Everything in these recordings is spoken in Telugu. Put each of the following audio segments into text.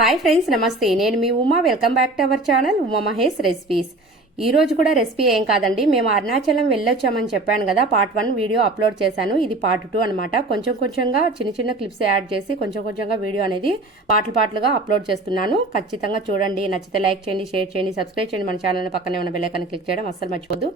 హాయ్ ఫ్రెండ్స్ నమస్తే. నేను మీ Uma. Welcome back to our channel Uma Mahesh recipes ఈ రోజు కూడా రెసిపీ ఏం కాదండి మేము అరుణాచలం వెళ్ళొచ్చామని చెప్పాను కదా పార్ట్ వన్ వీడియో అప్లోడ్ చేశాను. ఇది పార్ట్ టూ అనమాట కొంచెం కొంచెంగా చిన్న చిన్న క్లిప్స్ యాడ్ చేసి కొంచెం కొంచెంగా వీడియో అనేది పాటలు పాటలుగా అప్లోడ్ చేస్తున్నాను. ఖచ్చితంగా చూడండి నచ్చితే లైక్ చేయండి షేర్ చేయండి సబ్స్క్రైబ్ చేయండి. మన ఛానల్ పక్కనే ఉన్న బెల్లైకాన్ని క్లిక్ చేయడం అస్సలు మర్చిపోద్దు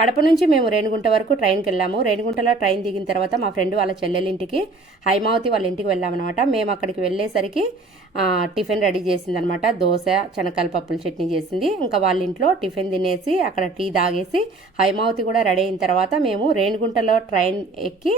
కడప నుంచి మేము రేణిగుంట వరకు ట్రైన్కి వెళ్ళాము. రేణిగుంటలో ట్రైన్ దిగిన తర్వాత మా ఫ్రెండ్ వాళ్ళ చెల్లెలింటికి హైమావతి వాళ్ళ ఇంటికి వెళ్ళామన్నమాట. మేము అక్కడికి వెళ్ళేసరికి టిఫిన్ రెడీ చేసిందనమాట దోశ శనకాల పప్పుల చట్నీ చేసింది. ఇంకా వాళ్ళ ఇంట్లో టిఫిన్ తినేసి అక్కడ టీ తాగేసి హైమావతి కూడా రెడీ అయిన తర్వాత మేము రేణిగుంటలో ట్రైన్ ఎక్కి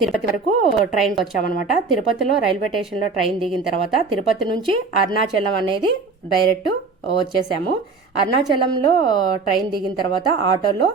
తిరుపతి వరకు ట్రైన్కి వచ్చామన్నమాట. తిరుపతిలో రైల్వే స్టేషన్లో ట్రైన్ దిగిన తర్వాత తిరుపతి నుంచి అరుణాచలం అనేది డైరెక్ట్ వచ్చేసాము. అరుణాచలంలో ట్రైన్ దిగిన తర్వాత ఆటోలో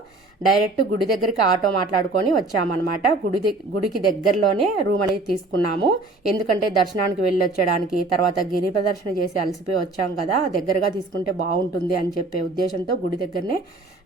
డైరెక్ట్ గుడి దగ్గరికి ఆటో మాట్లాడుకొని వచ్చామన్నమాట. గుడి గుడికి దగ్గరలోనే రూమ్ అనేది తీసుకున్నాము. ఎందుకంటే దర్శనానికి వెళ్ళి వచ్చేయడానికి తర్వాత గిరి ప్రదర్శన చేసి అలసిపోయి వచ్చాం కదా దగ్గరగా తీసుకుంటే బాగుంటుంది అని చెప్పే ఉద్దేశంతో గుడి దగ్గరనే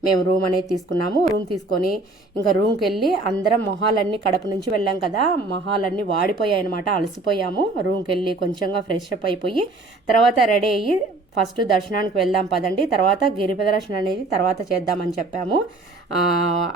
మేము రూమ్ అనేది తీసుకున్నాము. రూమ్ తీసుకొని ఇంకా రూమ్కి వెళ్ళి అందరం మొహాలన్నీ కడప నుంచి వెళ్ళాం కదా మొహాలన్నీ వాడిపోయాయి అనమాట అలసిపోయాము. రూమ్కి వెళ్ళి కొంచెంగా ఫ్రెష్ అప్ అయిపోయి తర్వాత రెడీ అయ్యి ఫస్ట్ దర్శనానికి వెళ్దాం పదండి. తర్వాత గిరిపద దర్శనం అనేది తర్వాత చేద్దామని చెప్పాము.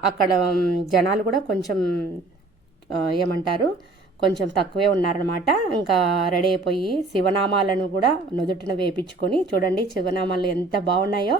అక్కడ జనాలు కూడా కొంచెం ఏమంటారు కొంచెం తక్కువే ఉన్నారనమాట ఇంకా రెడీ అయిపోయి శివనామాలను కూడా నుదుటిన వేపించుకొని చూడండి శివనామాలు ఎంత బాగున్నాయో.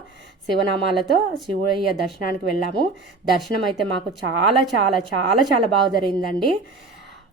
శివనామాలతో శివయ్య దర్శనానికి వెళ్ళాము. దర్శనం అయితే మాకు చాలా చాలా చాలా చాలా బాగా జరిగిందండి.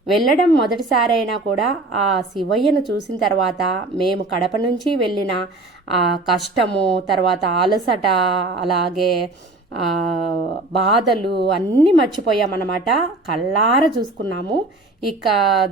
వెళ్ళడం మొదటిసారైనా కూడా ఆ శివయ్యను చూసిన తర్వాత మేము కడప నుంచి వెళ్ళిన ఆ కష్టము తర్వాత అలసట అలాగే బాధలు అన్నీ మర్చిపోయామన్నమాట. కళ్ళార చూసుకున్నాము. ఇక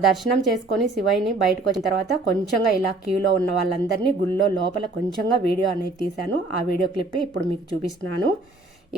దర్శనం చేసుకొని శివయ్యని బయటకు వచ్చిన తర్వాత కొంచెంగా ఇలా క్యూలో ఉన్న వాళ్ళందరినీ గుళ్ళో లోపల కొంచెంగా వీడియో అనేది తీశాను. ఆ వీడియో క్లిప్ ఇప్పుడు మీకు చూపిస్తున్నాను.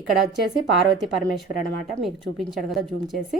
ఇక్కడ వచ్చేసి పార్వతీ పరమేశ్వర్ అనమాట మీకు చూపించాడు కదా జూమ్ చేసి.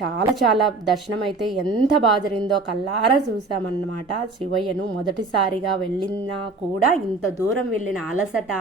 చాలా చాలా దర్శనం అయితే ఎంత బాగా జరిగిందో కల్లారా చూసామన్నమాట. శివయ్యను మొదటిసారిగా వెళ్ళినా కూడా ఇంత దూరం వెళ్ళిన అలసట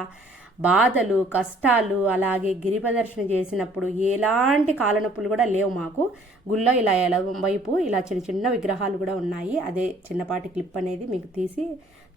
బాధలు కష్టాలు అలాగే గిరి ప్రదర్శన చేసినప్పుడు ఎలాంటి కాలనొప్పులు కూడా లేవు మాకు. గుళ్ళో ఇలా ఎలా వైపు ఇలా చిన్న చిన్న విగ్రహాలు కూడా ఉన్నాయి. అదే చిన్నపాటి క్లిప్ అనేది మీకు తీసి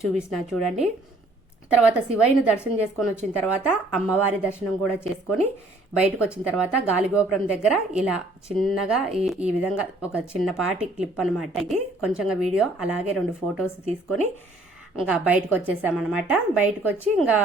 చూపిస్తున్నా చూడండి. తర్వాత శివయ్యను దర్శనం చేసుకొని వచ్చిన తర్వాత అమ్మవారి దర్శనం కూడా చేసుకొని బయటకు వచ్చిన తర్వాత గాలిగోపురం దగ్గర ఇలా చిన్నగా ఈ ఈ విధంగా ఒక చిన్నపాటి క్లిప్ అనమాట ఇది. కొంచెంగా వీడియో అలాగే రెండు ఫొటోస్ తీసుకొని ఇంకా బయటకు వచ్చేసామన్నమాట. బయటకు వచ్చి ఇంకా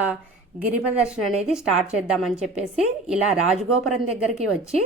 గిరి ప్రదర్శన అనేది స్టార్ట్ చేద్దామని చెప్పేసి ఇలా రాజగోపురం దగ్గరికి వచ్చి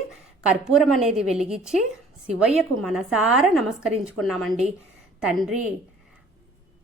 కర్పూరం అనేది వెలిగించి శివయ్యకు మనసారా నమస్కరించుకున్నామండి. తండ్రి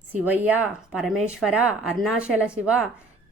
శివయ్య పరమేశ్వర అరుణాచల శివ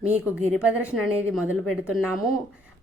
మీకు గిరి ప్రదర్శన అనేది మొదలు పెడుతున్నాము.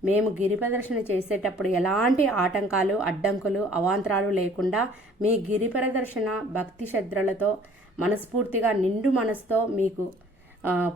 మేము గిరి ప్రదర్శన చేసేటప్పుడు ఎలాంటి ఆటంకాలు అడ్డంకులు అవాంతరాలు లేకుండా మీ గిరి ప్రదర్శన భక్తి శ్రద్ధలతో మనస్ఫూర్తిగా నిండు మనసుతో మీకు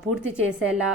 పూర్తి చేసేలా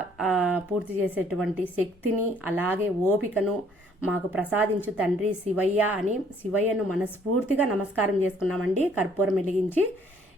పూర్తి చేసేటువంటి శక్తిని అలాగే ఓపికను మాకు ప్రసాదించు తండ్రి శివయ్య అని శివయ్యను మనస్ఫూర్తిగా నమస్కారం చేసుకున్నామండి. కర్పూరం వెలిగించి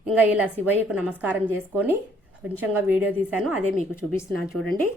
ఇంకా ఇలా శివయ్యకు నమస్కారం చేసుకొని కొంచెంగా వీడియో తీశాను. అదే మీకు చూపిస్తున్నాను చూడండి.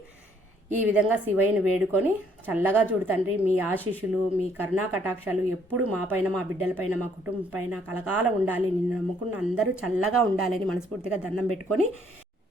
ఈ విధంగా శివయ్యను వేడుకొని చల్లగా చూడు తండ్రి మీ ఆశీస్సులు మీ కరుణా కటాక్షాలు ఎప్పుడు మా పైన మా బిడ్డలపైన మా కుటుంబం పైన కలకాలం ఉండాలి. నిన్ను నమ్ముకున్న అందరూ చల్లగా ఉండాలని మనస్ఫూర్తిగా దండం పెట్టుకొని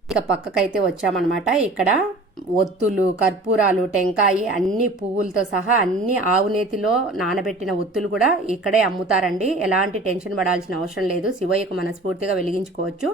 ఇక పక్కకైతే వచ్చామన్నమాట. ఇక్కడ ఒత్తులు కర్పూరాలు టెంకాయి అన్ని పువ్వులతో సహా అన్ని ఆవు నేతిలో నానబెట్టిన ఒత్తులు కూడా ఇక్కడే అమ్ముతారండి. ఎలాంటి టెన్షన్ పడాల్సిన అవసరం లేదు. శివయ్యకు మనస్ఫూర్తిగా వెలిగించుకోవచ్చు.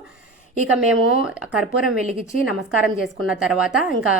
ఇక మేము కర్పూరం వెలిగించి నమస్కారం చేసుకున్న తర్వాత ఇంకా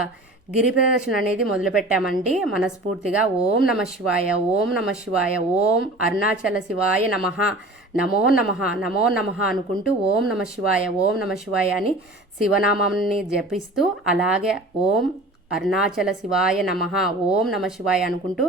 గిరి ప్రదర్శన అనేది మొదలుపెట్టామండి. మనస్ఫూర్తిగా ఓం నమ శివాయ ఓం నమ శివాయ ఓం అరుణాచల శివాయ నమః. నమో నమ నమో నమ అనుకుంటూ ఓం నమ శివాయ ఓం నమ శివాయ అని శివనామాన్ని జపిస్తూ అలాగే ఓం అరుణాచల శివాయ నమ ఓం నమ శివాయ అనుకుంటూ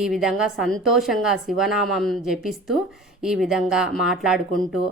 ఈ విధంగా సంతోషంగా శివనామం జపిస్తూ ఈ విధంగా మాట్లాడుకుంటూ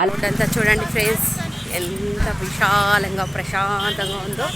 అలాంటంతా చూడండి ఫ్రెండ్స్. ఎంత విశాలంగా ప్రశాంతంగా ఉందో.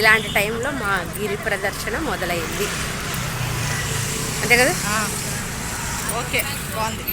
ఇలాంటి టైంలో మా గిరి ప్రదర్శన మొదలైంది. అంతే కదా? ఓకే బాగుంది.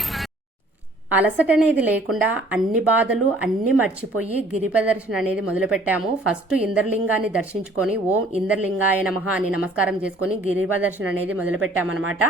అలసట అనేది లేకుండా అన్ని బాధలు అన్ని మర్చిపోయి గిరి ప్రదర్శన అనేది మొదలుపెట్టాము. ఫస్ట్ ఇంద్రలింగాన్ని దర్శించుకొని ఓం ఇంద్రలింగాయ నమః అని నమస్కారం చేసుకొని గిరి ప్రదర్శన అనేది మొదలుపెట్టామన్నమాట.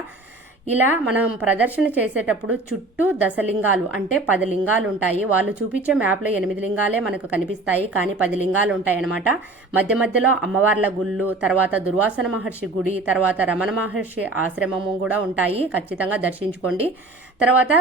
ఇలా మనం ప్రదర్శన చేసేటప్పుడు చుట్టూ దశలింగాలు అంటే పది లింగాలు ఉంటాయి వాళ్ళు చూపించే మ్యాప్లో ఎనిమిది లింగాలే మనకు కనిపిస్తాయి. కానీ పది లింగాలు ఉంటాయన్నమాట మధ్య మధ్యలో అమ్మవార్ల గుళ్ళు తర్వాత దుర్వాసన మహర్షి గుడి తర్వాత రమణ మహర్షి ఆశ్రమము కూడా ఉంటాయి. ఖచ్చితంగా దర్శించుకోండి. తర్వాత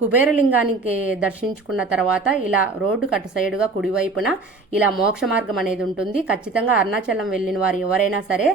కుబేరలింగానికి దర్శించుకున్న తర్వాత ఇలా రోడ్డు కటు సైడుగా కుడివైపున ఇలా మోక్ష మార్గం అనేది ఉంటుంది. ఖచ్చితంగా అరుణాచలం వెళ్ళిన వారు ఎవరైనా సరే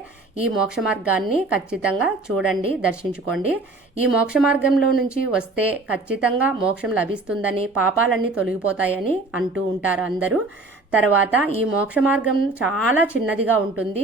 ఈ మోక్ష మార్గాన్ని ఖచ్చితంగా చూడండి దర్శించుకోండి. ఈ మోక్ష మార్గంలో నుంచి వస్తే ఖచ్చితంగా మోక్షం లభిస్తుందని పాపాలన్నీ తొలగిపోతాయని అంటూ ఉంటారు అందరూ. తర్వాత ఈ మోక్ష మార్గం చాలా చిన్నదిగా ఉంటుంది.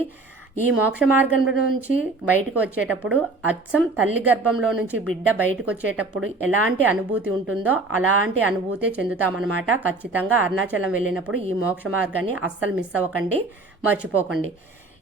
ఈ మోక్ష మార్గంలో నుంచి బయటకు వచ్చేటప్పుడు అచ్చం తల్లి గర్భంలో నుంచి బిడ్డ బయటకు వచ్చేటప్పుడు ఎలాంటి అనుభూతి ఉంటుందో అలాంటి అనుభూతే చెందుతామన్నమాట. ఖచ్చితంగా అరుణాచలం వెళ్ళినప్పుడు ఈ మోక్ష మార్గాన్ని అస్సలు మిస్ అవ్వకండి మర్చిపోకండి.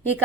ఇక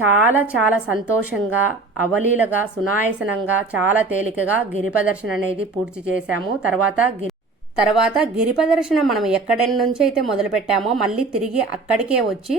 చాలా చాలా సంతోషంగా అవలీలగా సునాయసనంగా చాలా తేలికగా గిరి ప్రదర్శన అనేది పూర్తి చేశాము. తర్వాత గిరి తర్వాత గిరి ప్రదర్శన మనం ఎక్కడి నుంచి అయితే మొదలుపెట్టామో మళ్ళీ తిరిగి అక్కడికే వచ్చి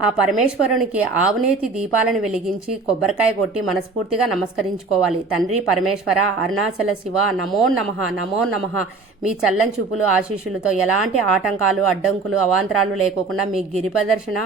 ఆ పరమేశ్వరునికి ఆవునేతి దీపాలను వెలిగించి కొబ్బరికాయ కొట్టి మనస్ఫూర్తిగా నమస్కరించుకోవాలి. తండ్రి పరమేశ్వర అరుణాచల శివ నమో నమః నమో నమః. మీ చల్లని చూపులు ఆశీస్సులతో ఎలాంటి ఆటంకాలు అడ్డంకులు అవాంతరాలు లేకోకుండా మీ గిరి ప్రదర్శన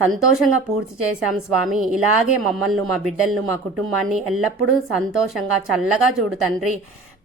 సంతోషంగా పూర్తి చేశాం స్వామి. ఇలాగే మమ్మల్ని మా బిడ్డలను మా కుటుంబాన్ని ఎల్లప్పుడూ సంతోషంగా చల్లగా చూడు తండ్రి.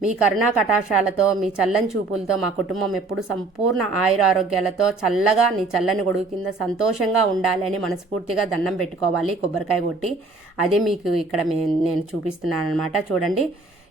మీ కరుణా కటాక్షాలతో మీ చల్లని చూపులతో మా కుటుంబం ఎప్పుడు సంపూర్ణ ఆయురారోగ్యాలతో చల్లగా నీ చల్లని గొడుగు కింద సంతోషంగా ఉండాలని మనస్ఫూర్తిగా దండం పెట్టుకోవాలి కొబ్బరికాయ కొట్టి. అదే మీకు ఇక్కడ మే నేను చూపిస్తున్నాను అనమాట చూడండి.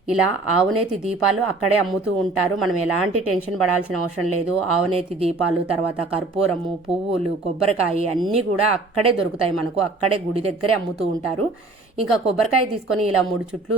ఇలా ఆవునేతి దీపాలు అక్కడే అమ్ముతూ ఉంటారు. మనం ఎలాంటి టెన్షన్ పడాల్సిన అవసరం లేదు. ఆవునేతి దీపాలు తర్వాత కర్పూరము పువ్వులు కొబ్బరికాయ అన్నీ కూడా అక్కడే దొరుకుతాయి మనకు. అక్కడే గుడి దగ్గరే అమ్ముతూ ఉంటారు. ఇంకా కొబ్బరికాయ తీసుకొని ఇలా మూడు చుట్లు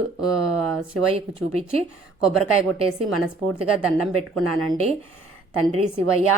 శివయ్యకు చూపించి కొబ్బరికాయ కొట్టేసి మనస్ఫూర్తిగా దండం పెట్టుకున్నానండి. తండ్రి శివయ్య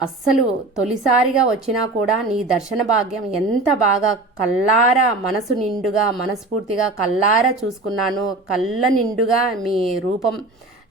అస్సలు తొలిసారిగా వచ్చినా కూడా నీ దర్శన భాగ్యం ఎంత బాగా కల్లారా మనసు నిండుగా మనస్ఫూర్తిగా కల్లారా చూసుకున్నాను కళ్ళ నిండుగా మీ రూపం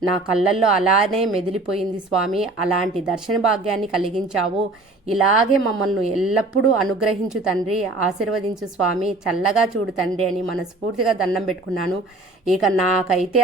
నా కళ్ళల్లో అలానే మెదిలిపోయింది స్వామి. అలాంటి దర్శన భాగ్యాన్ని కలిగించావు. ఇలాగే మమ్మల్ని ఎల్లప్పుడూ అనుగ్రహించు తండ్రి ఆశీర్వదించు స్వామి చల్లగా చూడు తండ్రి అని మనస్ఫూర్తిగా దండం పెట్టుకున్నాను. ఇక నాకైతే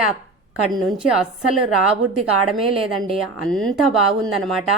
అక్కడి నుంచి అస్సలు రాబుద్ధి కావడమే లేదండి. అంత బాగుందనమాట.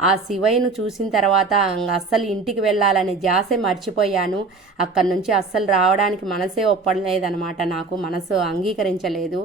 ఆ శివయ్యను చూసిన తర్వాత అస్సలు ఇంటికి వెళ్ళాలని జాసే మర్చిపోయాను. అక్కడి నుంచి అస్సలు రావడానికి మనసే ఒప్పలేదనమాట నాకు మనసు అంగీకరించలేదు.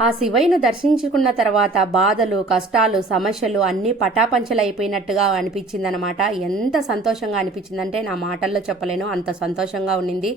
ఆ శివయ్యను దర్శించుకున్న తర్వాత బాధలు కష్టాలు సమస్యలు అన్నీ పటాపంచలైపోయినట్టుగా అనిపించిందనమాట. ఎంత సంతోషంగా అనిపించిందంటే నా మాటల్లో చెప్పలేను. అంత సంతోషంగా ఉండింది.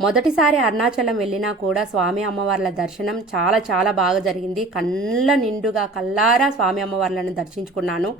మొదటిసారి అరుణాచలం వెళ్ళినా కూడా స్వామి అమ్మవార్ల దర్శనం చాలా చాలా బాగా జరిగింది. కళ్ళ నిండుగా కల్లారా స్వామి అమ్మవార్లను దర్శించుకున్నాను.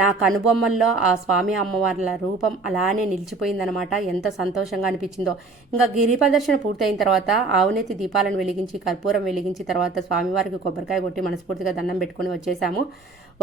నా కనుబొమ్మల్లో ఆ స్వామి అమ్మవార్ల రూపం అలానే నిలిచిపోయిందనమాట ఎంత సంతోషంగా అనిపించిందో. ఇంకా గిరి ప్రదర్శన పూర్తయిన తర్వాత ఆవునేతి దీపాలను వెలిగించి కర్పూరం వెలిగించి తర్వాత స్వామివారికి కొబ్బరికాయ కొట్టి మనస్ఫూర్తిగా దండం పెట్టుకొని వచ్చేసాము.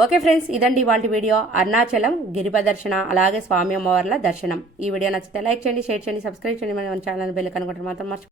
ఓకే ఫ్రెండ్స్ ఇదండి ఇవాళ వీడియో. అరుణాచలం గిరి ప్రదర్శన అలాగే స్వామి అమ్మవార్ల దర్శనం. ఈ వీడియో నచ్చితే లైక్ చేయండి షేర్ చేయండి సబ్స్క్రైబ్ చేయండి. మన ఛానల్ బెల్ కనుకుంటారు మాత్రం మర్చి